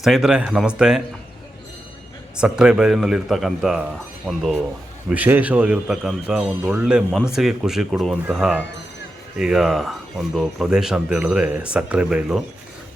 ಸ್ನೇಹಿತರೆ, ನಮಸ್ತೆ. ಸಕ್ಕರೆ ಬಯಲಿನಲ್ಲಿರ್ತಕ್ಕಂಥ ಒಂದು ವಿಶೇಷವಾಗಿರ್ತಕ್ಕಂಥ ಒಂದು ಒಳ್ಳೆ ಮನಸ್ಸಿಗೆ ಖುಷಿ ಕೊಡುವಂತಹ ಈಗ ಒಂದು ಪ್ರದೇಶ ಅಂತ ಹೇಳಿದ್ರೆ ಸಕ್ಕರೆ ಬಯಲು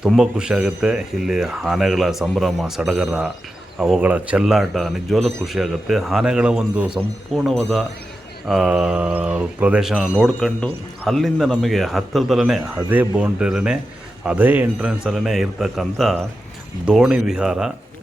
ತುಂಬ ಖುಷಿಯಾಗುತ್ತೆ ಇಲ್ಲಿ ಆನೆಗಳ ಸಂಭ್ರಮ, ಸಡಗರ, ಅವುಗಳ ಚೆಲ್ಲಾಟ ನಿಜವಾಗ್ಲೂ ಖುಷಿಯಾಗುತ್ತೆ ಆನೆಗಳ ಒಂದು ಸಂಪೂರ್ಣವಾದ ಪ್ರದೇಶನ ನೋಡ್ಕೊಂಡು ಅಲ್ಲಿಂದ ನಮಗೆ ಹತ್ತಿರದಲ್ಲೇ ಅದೇ ಬೌಂಡ್ರಿಯಲ್ಲೇ ಅದೇ ಎಂಟ್ರೆನ್ಸಲ್ಲೇ ಇರ್ತಕ್ಕಂಥ ದೋಣಿ ವಿಹಾರ,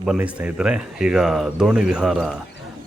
ಬನ್ನಿ ಸ್ನೇಹಿತರೆ, ಈಗ ದೋಣಿ ವಿಹಾರ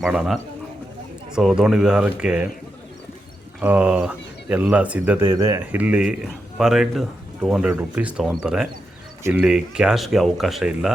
ಮಾಡೋಣ. ಸೊ ದೋಣಿ ವಿಹಾರಕ್ಕೆ ಎಲ್ಲ ಸಿದ್ಧತೆ ಇದೆ. ಇಲ್ಲಿ per head two hundred rupees ತೊಗೊತಾರೆ ಇಲ್ಲಿ ಕ್ಯಾಶ್ಗೆ ಅವಕಾಶ ಇಲ್ಲ.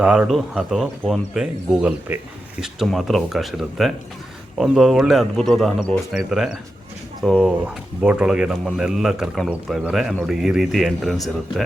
ಕಾರ್ಡು ಅಥವಾ ಫೋನ್ಪೇ ಗೂಗಲ್ ಪೇ, ಇಷ್ಟು ಮಾತ್ರ ಅವಕಾಶ ಇರುತ್ತೆ. ಒಂದು ಒಳ್ಳೆ ಅದ್ಭುತವಾದ ಅನುಭವ ಸ್ನೇಹಿತರೆ. ಸೊ ಬೋಟ್ ಒಳಗೆ ನಮ್ಮನ್ನೆಲ್ಲ ಕರ್ಕೊಂಡು ಹೋಗ್ತಾ ಇದ್ದಾರೆ. ನೋಡಿ, ಈ ರೀತಿ ಎಂಟ್ರೆನ್ಸ್ ಇರುತ್ತೆ.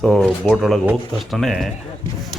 ಸೊ ಬೋಟ್ ಒಳಗೆ ಹೋದ ತಕ್ಷಣ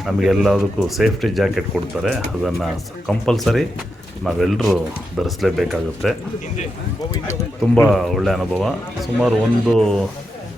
ನಮಗೆಲ್ಲದಕ್ಕೂ ಸೇಫ್ಟಿ ಜಾಕೆಟ್ ಕೊಡ್ತಾರೆ. ಅದನ್ನು ಕಂಪಲ್ಸರಿ ನಾವೆಲ್ಲರೂ ಧರಿಸಲೇಬೇಕಾಗುತ್ತೆ. ತುಂಬ ಒಳ್ಳೆಯ ಅನುಭವ. ಸುಮಾರು ಒಂದು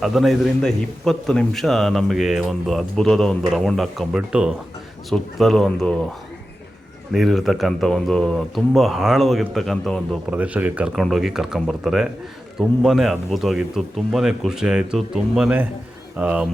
ಹದಿನೈದರಿಂದ ಇಪ್ಪತ್ತು ನಿಮಿಷ ನಮಗೆ ಒಂದು ಅದ್ಭುತವಾದ ಒಂದು ರೌಂಡ್ ಹಾಕ್ಕೊಂಬಿಟ್ಟು ಸುತ್ತಲೂ ಒಂದು ನೀರಿರ್ತಕ್ಕಂಥ ಒಂದು, ತುಂಬ ಆಳವಾಗಿರ್ತಕ್ಕಂಥ ಒಂದು ಪ್ರದೇಶಕ್ಕೆ ಕರ್ಕೊಂಡೋಗಿ ಕರ್ಕೊಂಬರ್ತಾರೆ. ತುಂಬಾ ಅದ್ಭುತವಾಗಿತ್ತು ತುಂಬಾ ಖುಷಿಯಾಯಿತು ತುಂಬಾ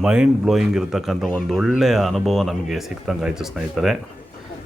ಮೈಂಡ್ ಬ್ಲೋಯಿಂಗ್ ಇರತಕ್ಕಂಥ ಒಂದು ಒಳ್ಳೆಯ ಅನುಭವ ನಮಗೆ ಸಿಕ್ತಂಗೆ ಆಯಿತು ಸ್ನೇಹಿತರೆ.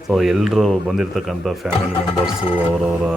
ಸೊ ಎಲ್ಲರೂ ಬಂದಿರತಕ್ಕಂಥ ಫ್ಯಾಮಿಲಿ ಮೆಂಬರ್ಸು ಅವರವರ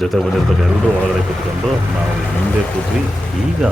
ಜೊತೆ ಬಂದಿರ್ತಕ್ಕಂಥ ಎಲ್ಲರೂ ಒಳಗಡೆ ಕೂತ್ಕೊಂಡು ನಾವು ಮುಂದೆ ಕೂತ್ವಿ. ಈಗ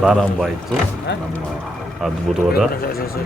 ಪ್ರಾರಂಭ ಆಯಿತು ನಮ್ಮ ಅದ್ಭುತವಾದ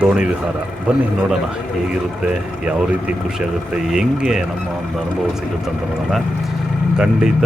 ದೋಣಿ ವಿಹಾರ. ಬನ್ನಿ ನೋಡೋಣ ಹೇಗಿರುತ್ತೆ, ಯಾವ ರೀತಿ ಖುಷಿಯಾಗುತ್ತೆ ಹೆಂಗೆ ನಮ್ಮ ಒಂದು ಅನುಭವ ಸಿಗುತ್ತೆ ಅಂತ ನೋಡೋಣ. ಖಂಡಿತ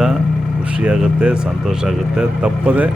ಖುಷಿಯಾಗುತ್ತೆ ಸಂತೋಷ ಆಗುತ್ತೆ. ತಪ್ಪದೆ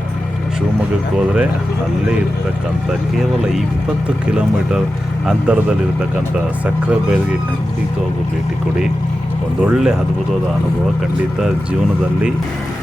ಶಿವಮೊಗ್ಗಕ್ಕೆ ಹೋದರೆ ಅಲ್ಲೇ ಇರ್ತಕ್ಕಂಥ ಕೇವಲ ಇಪ್ಪತ್ತು ಕಿಲೋಮೀಟರ್ ಅಂತರದಲ್ಲಿರ್ತಕ್ಕಂಥ ಸಕ್ಕರೆ ಬಯಲಿಗೆ ಖಂಡಿತವಾಗೂ ಭೇಟಿ ಕೊಡಿ. ಒಂದೊಳ್ಳೆ ಅದ್ಭುತವಾದ ಅನುಭವ ಖಂಡಿತ ಜೀವನದಲ್ಲಿ,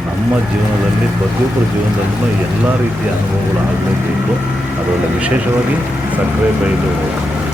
ನಮ್ಮ ಜೀವನದಲ್ಲಿ, ಪ್ರತಿಯೊಬ್ಬರ ಜೀವನದಲ್ಲೂ ಎಲ್ಲ ರೀತಿಯ ಅನುಭವಗಳು ಆಗಲೇಬೇಕು. ಅದರಲ್ಲಿ ವಿಶೇಷವಾಗಿ ಸಕ್ಕರೆ ಬೈಲು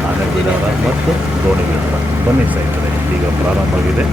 ಆನೆ ಬಿಡಾರ ಮತ್ತು ದೋಣಿ ಬಿಡಾರ. ಬನ್ನಿ ಸ್ನೇಹಿತರೆ, ಈಗ ಪ್ರಾರಂಭ ಆಗಿದೆ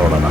ನೋಡೋಣ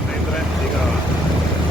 ಸ್ನೇಹಿತರೆ ಈಗ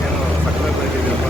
ಏನು ಸಕ್ಕರೆ ಬೆಳೆದಿದೆಯಲ್ಲ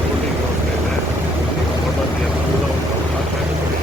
ಬೋಟಿಂಗ್ ವ್ಯವಸ್ಥೆ ಇದೆ ಬೋಟಲ್ಲಿ ಎಲ್ಲ ಒಂದು ಹಾಕ್ತಾ ಇದ್ದೀವಿ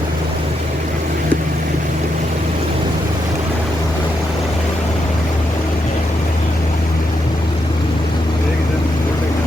ಹೇಗಿದೆ ಬೋಟಿಂಗ್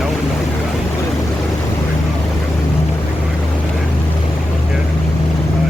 ಯಾವ್ದು ಓಕೆ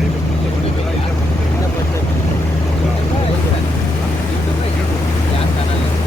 ಇದು ಮುಂಚೆ ಬಂದಿದ್ದೀರಾ ಇಲ್ಲೇ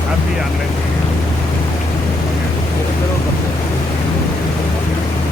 ಹ್ಯಾಪಿ ಆನ್ಲೈನ್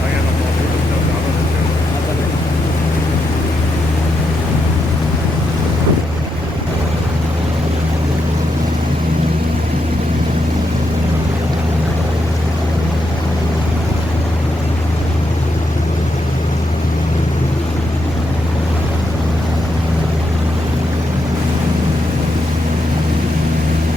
ಹಾಗೆ ನಮ್ಮ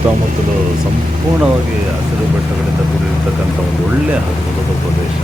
ಸುತ್ತಮುತ್ತಲು ಸಂಪೂರ್ಣವಾಗಿ ಹಸಿರು ಬೆಟ್ಟಗಳಿಂದ ಕೂಡಿರ್ತಕ್ಕಂಥ ಒಂದು ಒಳ್ಳೆಯ ಅದ್ಭುತದ ಪ್ರದೇಶ.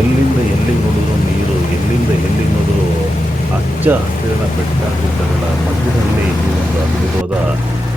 ಎಲ್ಲಿಂದ ಎಲ್ಲಿಗೆ ನೋಡಿದ್ರು ನೀರು, ಎಲ್ಲಿಂದ ಎಲ್ಲಿಗೆ ನೋಡಿದ್ರು ಹಚ್ಚ ಹಸಿರಿನ ಬೆಟ್ಟ ಗುಡ್ಡಗಳ ಮಧ್ಯದಲ್ಲಿ ಈ ಒಂದು ಅದ್ಭುತವಾದ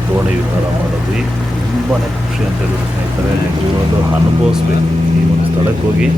ದೋಣಿ ವಿಹಾರ ಮಾಡಿದ್ವಿ ತುಂಬಾ ಖುಷಿ ಅಂತ ಹೇಳಿದ್ರು ಸ್ನೇಹಿತರೆ. ನಿಜವಾಗ್ಲೂ ಅನುಭವಿಸ್ಬೇಕು. ಈ ಒಂದು ಸ್ಥಳಕ್ಕೆ ಹೋಗಿ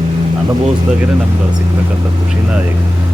ಅನುಭವಿಸ್ದಾಗೇ ನಮ್ಗೆ ಸಿಗ್ತಕ್ಕಂಥ ಖುಷಿನ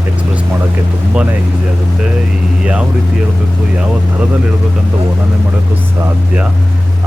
ಎಕ್ಸ್ಪ್ರೆಸ್ ಮಾಡೋಕ್ಕೆ ತುಂಬಾ ಈಸಿ ಆಗುತ್ತೆ. ಈ ಯಾವ ರೀತಿ ಹೇಳಬೇಕು, ಯಾವ ಥರದಲ್ಲಿ ಹೇಳಬೇಕಂತ ವರ್ಣನೆ ಮಾಡೋಕ್ಕೂ ಸಾಧ್ಯ,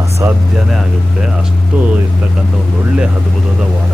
ಅಸಾಧ್ಯನೇ ಆಗುತ್ತೆ. ಅಷ್ಟು ಇರ್ತಕ್ಕಂಥ ಒಂದು ಒಳ್ಳೆ ಅದ್ಭುತವಾದ ವಾರ,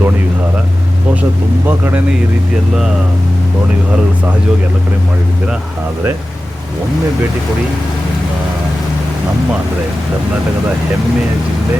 ದೋಣಿ ವಿಹಾರ. ಬಹುಶಃ ತುಂಬ ಕಡೆನೇ ಈ ರೀತಿಯೆಲ್ಲ ದೋಣಿ ವಿಹಾರಗಳು ಸಹಜವಾಗಿ ಎಲ್ಲ ಕಡೆ ಮಾಡಿರ್ತೀರ? ಆದರೆ ಒಮ್ಮೆ ಭೇಟಿ ಕೊಡಿ. ನಮ್ಮ ಅಂದರೆ ಕರ್ನಾಟಕದ ಹೆಮ್ಮೆಯ ಜಿಲ್ಲೆ,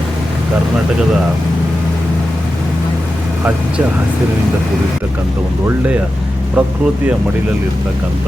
ಕರ್ನಾಟಕದ ಹಚ್ಚ ಹಸಿರಿನಿಂದ ಕೂಡಿರ್ತಕ್ಕಂಥ ಒಂದು ಒಳ್ಳೆಯ ಪ್ರಕೃತಿಯ ಮಡಿಲಲ್ಲಿರ್ತಕ್ಕಂಥ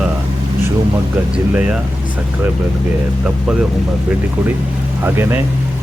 ಶಿವಮೊಗ್ಗ ಜಿಲ್ಲೆಯ ಸಕ್ಕರೆ ಬೆಲ್ಗೆ ತಪ್ಪದೇ ಒಮ್ಮೆ ಭೇಟಿ ಕೊಡಿ. ಹಾಗೆಯೇ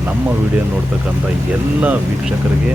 ನಮ್ಮ ವಿಡಿಯೋ ನೋಡ್ತಕ್ಕಂಥ ಎಲ್ಲ ವೀಕ್ಷಕರಿಗೆ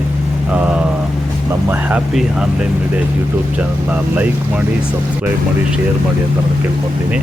ನಮ್ಮ ಹ್ಯಾಪಿ ಆನ್ಲೈನ್ ಮೀಡಿಯಾ ಯೂಟ್ಯೂಬ್ ಚಾನಲ್ನ ಲೈಕ್ ಮಾಡಿ, ಸಬ್ಸ್ಕ್ರೈಬ್ ಮಾಡಿ, ಶೇರ್ ಮಾಡಿ ಅಂತ ನಾನು ಕೇಳ್ಕೊತೀನಿ.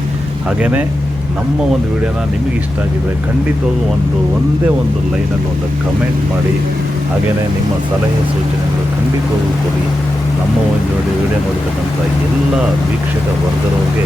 ಹಾಗೆಯೇ ನಮ್ಮ ಒಂದು ವಿಡಿಯೋನ ನಿಮಗೆ ಇಷ್ಟ ಆಗಿದರೆ ಖಂಡಿತವಾಗೂ ಒಂದು, ಒಂದೇ ಒಂದು ಲೈನಲ್ಲಿ ಒಂದು ಕಮೆಂಟ್ ಮಾಡಿ. ಹಾಗೆಯೇ ನಿಮ್ಮ ಸಲಹೆ ಸೂಚನೆಗಳು ಖಂಡಿತವಾಗೂ ಕೊಡಿ. ನಮ್ಮ ಒಂದು ವಿಡಿಯೋ ನೋಡ್ತಕ್ಕಂಥ ಎಲ್ಲ ವೀಕ್ಷಕ ವರ್ಗದವರಿಗೆ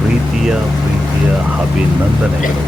ಪ್ರೀತಿಯ ಪ್ರೀತಿಯ ಅಭಿನಂದನೆಗಳು.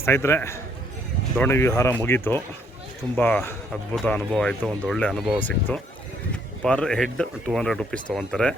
ಸ್ನೇಹಿತರೆ, ದೋಣಿ ವಿಹಾರ ಮುಗೀತು. ತುಂಬ ಅದ್ಭುತ ಅನುಭವ ಆಯಿತು, ಒಂದು ಒಳ್ಳೆ ಅನುಭವ ಸಿಕ್ತು. Per head two hundred rupees ತೊಗೊತಾರೆ.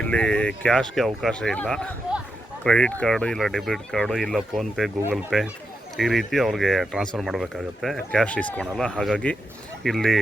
ಇಲ್ಲಿ ಕ್ಯಾಶ್ಗೆ ಅವಕಾಶ ಇಲ್ಲ. ಕ್ರೆಡಿಟ್ ಕಾರ್ಡು ಇಲ್ಲ ಡೆಬಿಟ್ ಕಾರ್ಡು ಇಲ್ಲ ಫೋನ್ಪೇ ಗೂಗಲ್ ಪೇ ಈ ರೀತಿ ಅವ್ರಿಗೆ ಟ್ರಾನ್ಸ್ಫರ್ ಮಾಡಬೇಕಾಗತ್ತೆ. ಕ್ಯಾಶ್ ಇಸ್ಕೊಳಲ್ಲ. ಹಾಗಾಗಿ ಇಲ್ಲಿ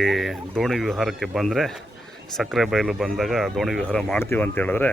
ದೋಣಿ ವಿಹಾರಕ್ಕೆ ಬಂದರೆ ಸಕ್ಕರೆ ಬಯಲು ಬಂದಾಗ ದೋಣಿ ವಿಹಾರ ಮಾಡ್ತೀವಿ ಅಂತ ಹೇಳಿದ್ರೆ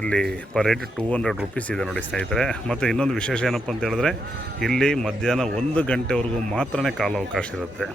ಇಲ್ಲಿ per head two hundred rupees ಇದೆ ನೋಡಿ ಸ್ನೇಹಿತರೆ. ಮತ್ತು ಇನ್ನೊಂದು ವಿಶೇಷ ಏನಪ್ಪ ಅಂತ ಹೇಳಿದ್ರೆ, ಇಲ್ಲಿ ಮಧ್ಯಾಹ್ನ ಒಂದು ಗಂಟೆವರೆಗೂ ಮಾತ್ರನೇ ಕಾಲಾವಕಾಶ ಇರುತ್ತೆ.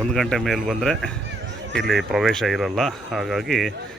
ಒಂದು ಗಂಟೆ ಮೇಲೆ ಬಂದರೆ ಇಲ್ಲಿ ಪ್ರವೇಶ ಇರಲ್ಲ. ಹಾಗಾಗಿ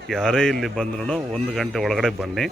ಯಾರೇ ಇಲ್ಲಿ ಬಂದ್ರೂ ಒಂದು ಗಂಟೆ ಒಳಗಡೆ ಬನ್ನಿ.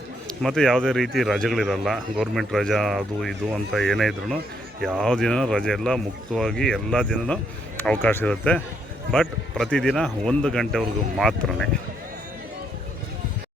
ಮತ್ತು ಯಾವುದೇ ರೀತಿ ರಜೆಗಳಿರಲ್ಲ ಗೌರ್ಮೆಂಟ್ ರಜಾ ಅದು ಇದು ಅಂತ ಏನೇ ಇದ್ರೂ ಯಾವ ದಿನ ರಜೆ ಇಲ್ಲ, ಮುಕ್ತವಾಗಿ ಎಲ್ಲ ದಿನವೂ ಅವಕಾಶ ಇರುತ್ತೆ. ಬಟ್ ಪ್ರತಿದಿನ ಒಂದು ಗಂಟೆವರೆಗೂ ಮಾತ್ರನೇ.